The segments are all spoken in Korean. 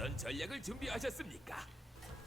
어떤 전략을 준비하셨습니까?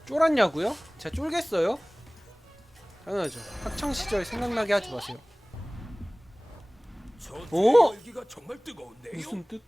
쫄았냐고요? 제가 쫄겠어요? 당연하죠. 학창 시절 생각나게 하지 마세요. 전투의 어? 열기가 정말 뜨거운데요. 무슨 뜻?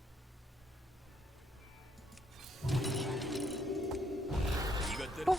이것들은 어?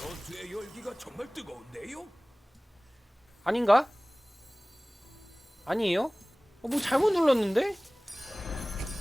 전투의 열기가 정말 뜨거운데요. 아닌가? 아니에요? 어, 뭐 잘못 눌렀는데?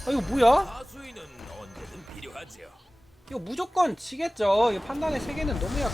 아 이거 뭐야? 하수인은 언제든 필요하죠. 이거 무조건 지겠죠. 이 판단의 세계는 너무 약.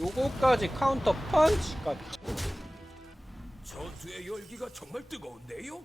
요거까지 카운터 펀치까지. 전투의 열기가 정말 뜨거운데요.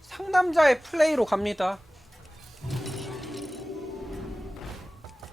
상남자의 플레이로 갑니다.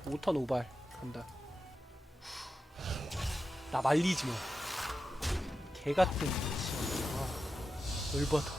5턴 오발 간다. 나 말리지 마. 개 같은 아, 열받아.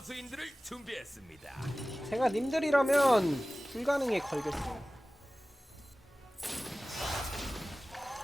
하수인들을 준비했습니다. 제가 님들이라면 불가능에 걸겠어요.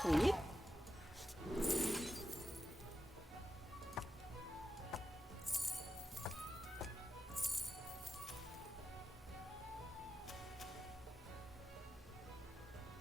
이?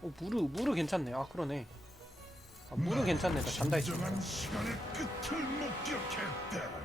어 무르 무르 괜찮네. 아 그러네. 아 무르 괜찮네. 나 잔다. 진정한 시간의 끝을 목격했다.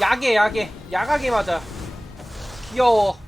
야게 야게 야가게 맞아. 귀여워.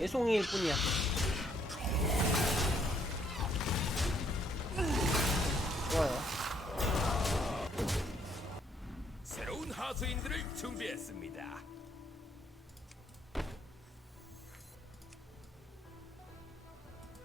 애송이일 뿐이야. 좋아요. 새로운 하수인들을 준비했습니다.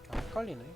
아, 헷갈리네.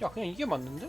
야, 그냥 이게 맞는데?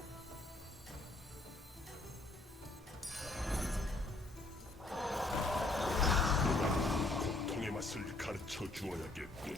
통의 맛을 가르쳐 주어야겠군.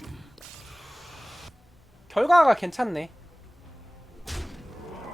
결과가 괜찮네.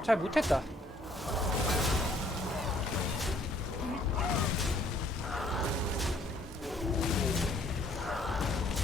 잘 못했다.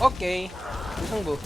오케이. 무승부.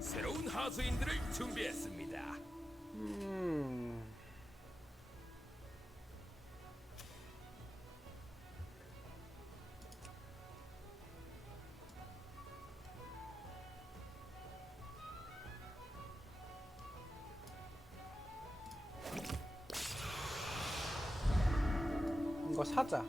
새로운 하수인들을 준비했습니다. 음. 이거 사자.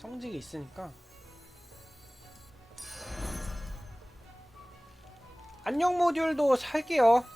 청직이 있으니까. 안녕 모듈도 살게요.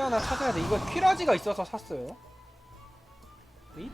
끼 하나 찾아야 돼. 이거 퀴라지가 있어서 샀어요.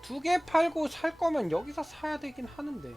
두 개 팔고 살 거면 여기서 사야 되긴 하는데.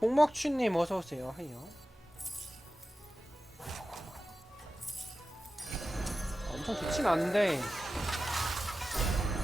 공먹추님 어서 오세요. 하이요. 엄청 좋진 않은데.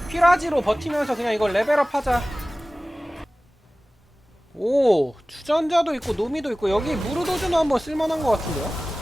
퀴라지로 버티면서 그냥 이걸 레벨업 하자. 오 주전자도 있고 노미도 있고 여기 무르도주는 한번 쓸만한 것 같은데요?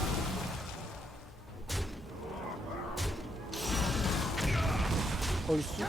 얼쑤?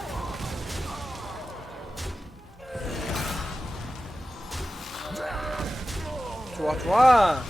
좋아 좋아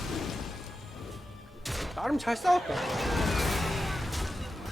나름 잘 싸웠다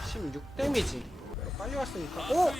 16 데미지 빨리 왔으니까 오!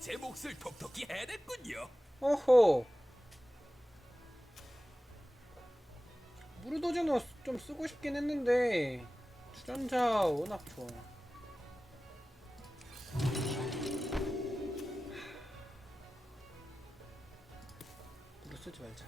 제 몫을 톡톡히 해냈군요. 오호 무르도즈너 좀 쓰고 싶긴 했는데 주전자 워낙 좋아 무르 쓰지 말자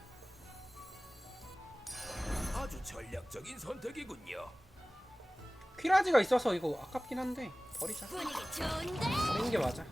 아주 전략적인 선택이군요. 퀴라지가 있어서 이거 아깝긴 한데 버리자 분위기 좋은데? 버리는 게 맞아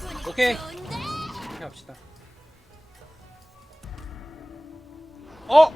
분위기 오케이. 좋은데? 이렇게 합시다 어?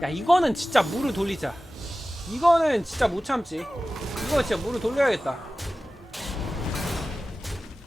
야 이거는 진짜 물을 돌리자 이거는 진짜 못 참지 이거 진짜 물을 돌려야겠다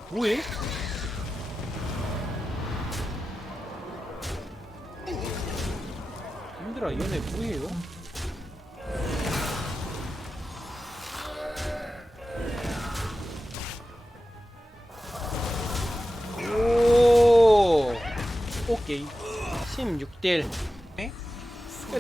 뭐해? 힘들어 얘네 뭐해요? 오 오케이 16딜 에?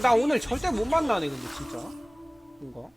나 오늘 절대 못 만나네 근데 진짜. 뭔가.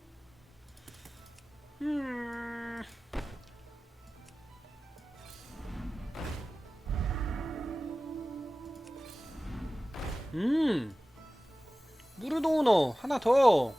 음... 음. 무르도우너 하나 더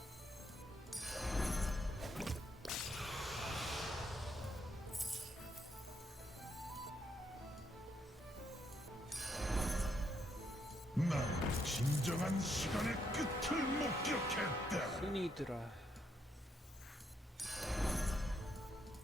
스니드라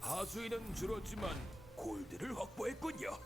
하수인은 줄었지만 골드를 확보했군요.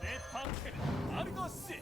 내 방패는 아르거스.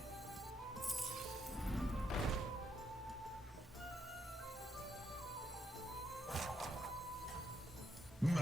난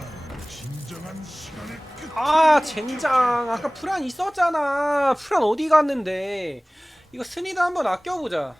진정한 시간의 끝. 아 젠장 아까 프란 있었잖아 프란 어디 갔는데 이거 스니드 한번 아껴보자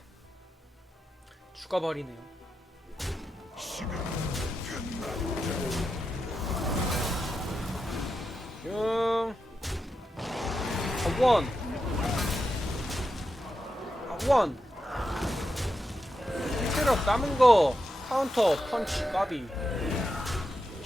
죽어버리네요 영 아, 원. 아, 원. 체력 남은 거 카운터 펀치 까비.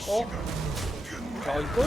어? 야 이걸?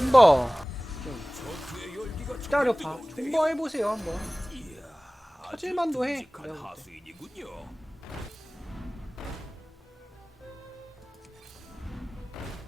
임바 기다려봐? 존버 해보세요 한번. 터질만도 해.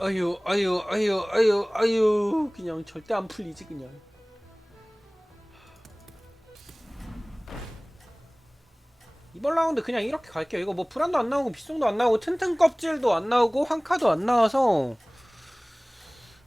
아유 아유 아유 아유 아유. 그냥 절대 안 풀리지 그냥. 이번 라운드 그냥 이렇게 갈게요. 이거 뭐 불안도 안 나오고 빗송도 안 나오고 튼튼 껍질도 안 나오고 황카도 안 나와서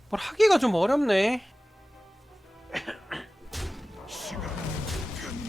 뭘 하기가 좀 어렵네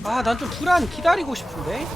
아 난좀 불안 기다리고 싶은데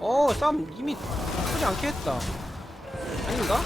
어 싸움 이미 나쁘지 않게 했다 아닌가?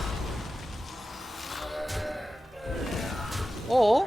어?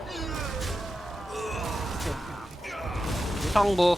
오케이. 무상부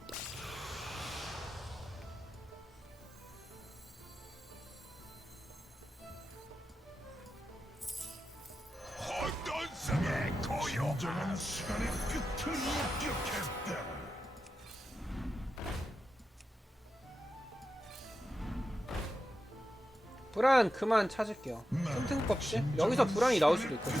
불안 그만 찾을게요 튼튼 껍질? 여기서 불안이 나올 수도 있거든.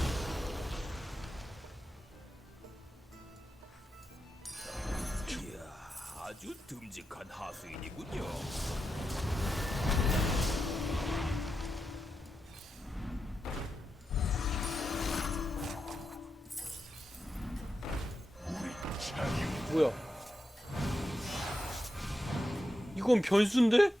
이건 변수인데?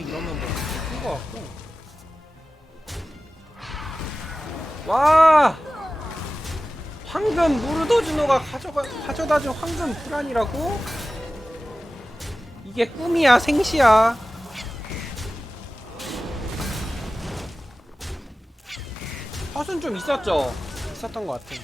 이러면 뭐큰거 같고 와! 황금 무르도즈노가 가져가, 가져다준 황금 불안이라고? 이게 꿈이야 생시야. 화순 좀 있었죠? 있었던 것 같아.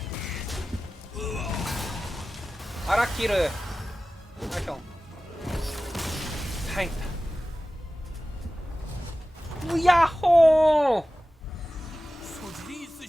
아라키르. 아형. 다행이다. 우야호!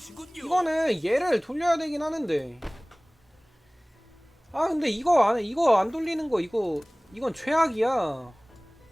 있으시군요. 이거는 얘를 돌려야 되긴 하는데. 아, 근데 이거 안, 이거 안 돌리는 거, 이거, 이건 최악이야.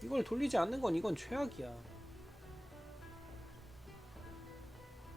이걸 돌리지 않는 건 이건 최악이야.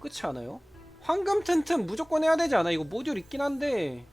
그렇지 않아요? 황금 튼튼 무조건 해야 되지 않아? 이거 모듈 있긴 한데.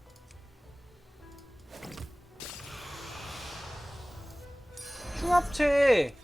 흉합체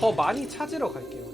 더 많이 찾으러 갈게요.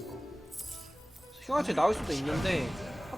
흉합체 나올 수도 있는데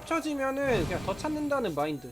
합쳐지면은 그냥 더 찾는다는 마인드.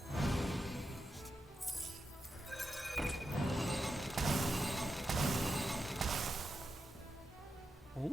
어?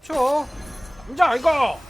합쳐. 남자 이거.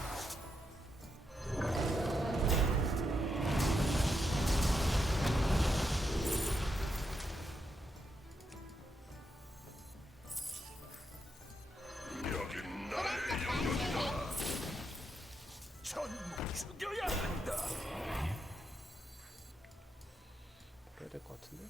될 것 같은데.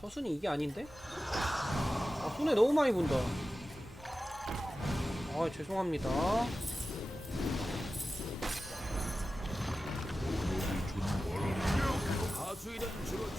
서순이 이게 아닌데? 아 손에 너무 많이 본다. 아 죄송합니다.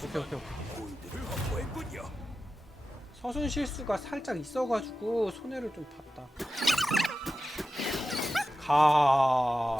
오케이 오케이 오케이. 서순 실수가 살짝 있어가지고 손해를 좀 봤다. 가.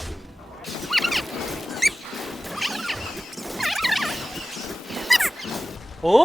어?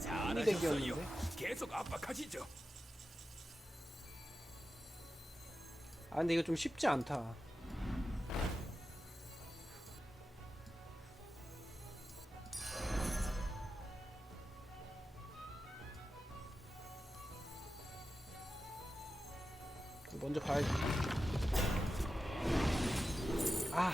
잘하셨어요. 대기였는데? 계속 압박하시죠. 아 근데 이거 좀 쉽지 않다.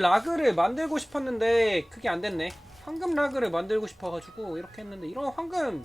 라그를 만들고 싶었는데 그게 안 됐네. 황금 라그를 만들고 싶어가지고 이렇게 했는데 이런 황금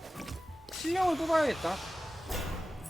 실력을 뽑아야겠다.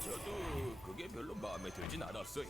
저도 그게 별로 마음에 들진 않았어요.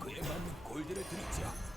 그에 맞는 골드를 드리죠.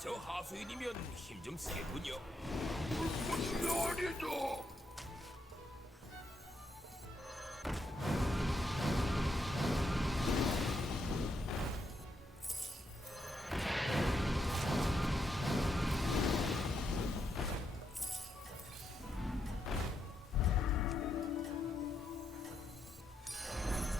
저 하수인이면 힘 좀 쓰겠군요. 두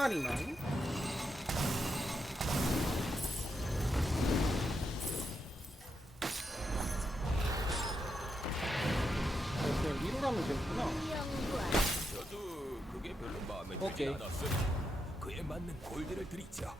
마리만. 어, 그냥 위로 가면 되구나. 저도 그게 별로 마음에 들진 오케이. 않았어요. 그에 맞는 골드를 드리죠.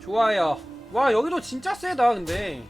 좋아요. 와 여기도 진짜 세다 근데.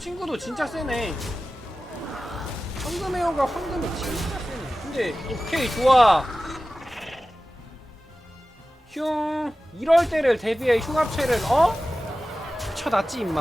친구도 진짜 세네. 황금 에어가 황금이 진짜 세네. 근데 오케이 좋아. 흉 이럴 때를 대비해 흉합체를 어? 쳐놨지 임마.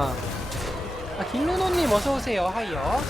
아 김루노님 어서 오세요 하이요.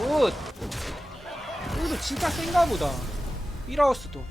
굿. 여기도 진짜 센가 보다. 삐라우스도.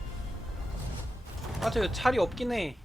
아, 저 자리 없긴 해.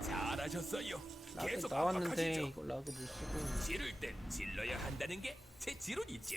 잘하셨어요. 계속 나왔는데. 이거 라그 못 쓰고. 지를 땐 질러야 한다는 게 제 지론이죠.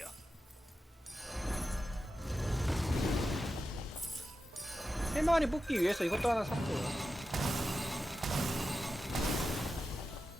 세 마리 뽑기 위해서 이것도 하나 샀어요.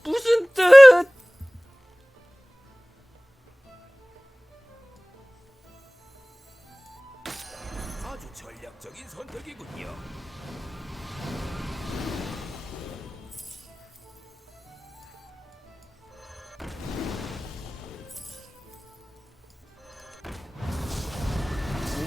무슨 뜻? 아주 전략적인 선택이군요.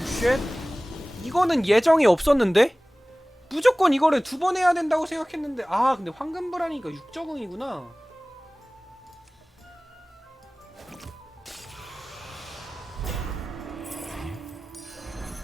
오쉣? 이거는 예정이 없었는데? 무조건 이거를 두 번 해야 된다고 생각했는데 아 근데 황금불안이가 육적응이구나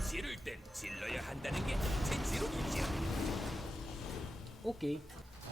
지를 땐 질러야 한다는 게제 지론이죠. 오케이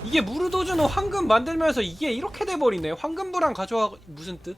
이게 무르도즈노 황금 만들면서 이게 이렇게 돼버리네 황금부랑 가져와 무슨 뜻?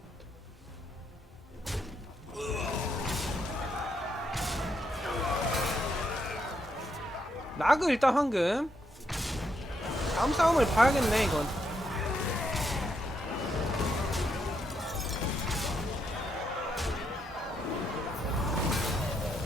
라그 일단 황금. 다음 싸움을 봐야겠네 이건.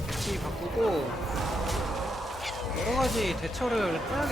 위치 바꾸고 여러가지 대처를 해야겠다.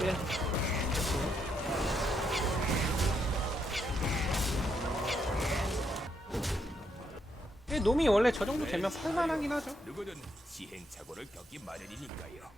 예. 놈이 원래 저 정도 되면 팔만하긴 하죠. 누구든 시행착오를 겪기 마련이니까요.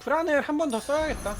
불안을 한 번 더 써야겠다.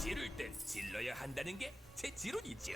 지를 땐 질러야 한다는 게 제 지론이죠.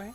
필요해?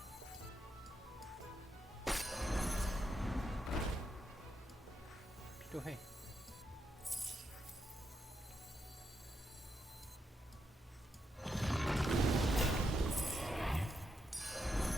필요해.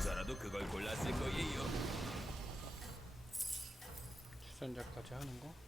저라도 그걸 골랐을 거예요. 주전자까지 하는 거.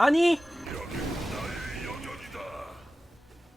아니.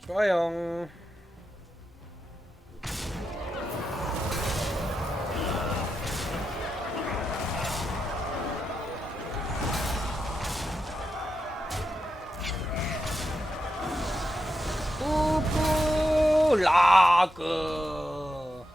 좋아요. 뿌뿌 라그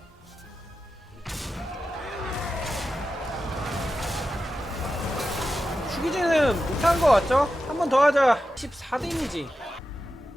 죽이지는 못한 거 같죠? 한 번 더 하자 14데미지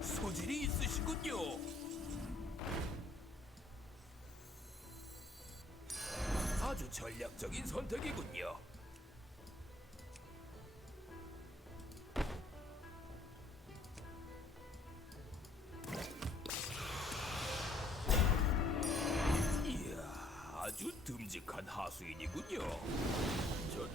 소질이 있으시군요. 아주 전략적인 선택이군요.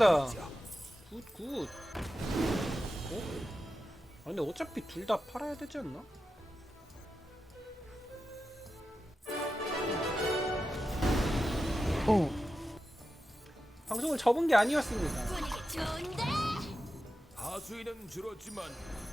따디나다 자, 굿굿 어? 아 근데 어차피 둘 다 팔아야 되지 않나? 어 방송을 접은 게 아니었습니다 분위기 좋은데? 하수인은 줄었지만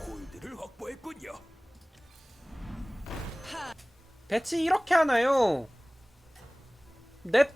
골드를 확보했군요. 배치 이렇게 하나요? 넵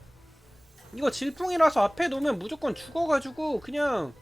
이거 질풍이라서 앞에 놓으면 무조건 죽어가지고 그냥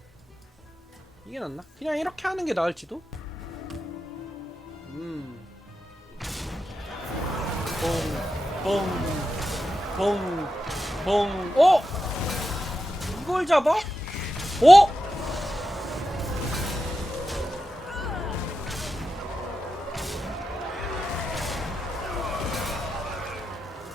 이게 낫나? 그냥 이렇게 하는 게 나을지도? 음. 뽕, 뽕, 뽕, 뽕. 어? 이걸 잡아? 어?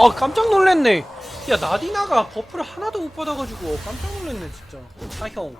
어 깜짝 놀랐네. 야 나디나가 버프를 하나도 못 받아가지고 깜짝 놀랐네 진짜. 아 형.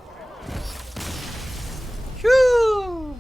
휴.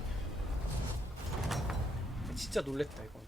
진짜 놀랬다 이건.